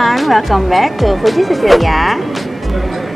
Everyone, welcome back to Fuji Cecilia.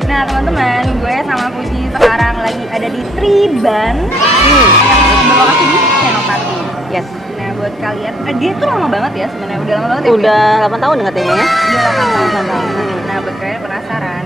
Nah teman-teman, gue sama Puji sekarang lagi ada di Triban Hmm, yang berlokasi di Senopati. yes. Nah buat kalian, eh, dia tuh lama banget ya sebenarnya, udah lama banget ya. Udah 8 tahun nggak ya? Udah lama banget. Delapan tahun. Nah buat kalian penasaran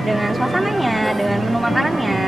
dengan suasananya, dengan menu makanannya,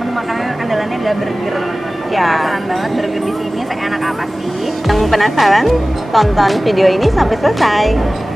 menu makanan andalannya adalah burger teman-teman. Ya. Penasaran banget burger di sini seenak apa sih? Yang penasaran, tonton video ini sampai selesai.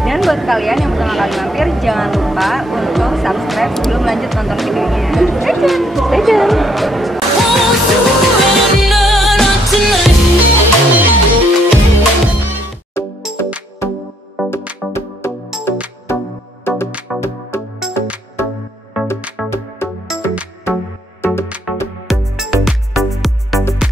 Dan buat kalian yang pertama kali mampir, jangan lupa untuk subscribe sebelum lanjut nonton videonya. Stay tune! Stay tune.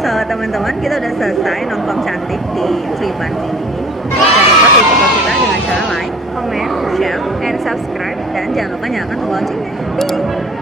So teman-teman kita udah selesai nongkrong cantik di Triban ini. Jangan lupa support kita dengan cara like, comment, share, and subscribe dan jangan lupa nyalakan tombol loncengnya.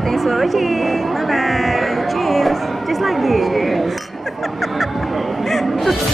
Thanks for watching. Bye bye. Cheers. Cheers lagi.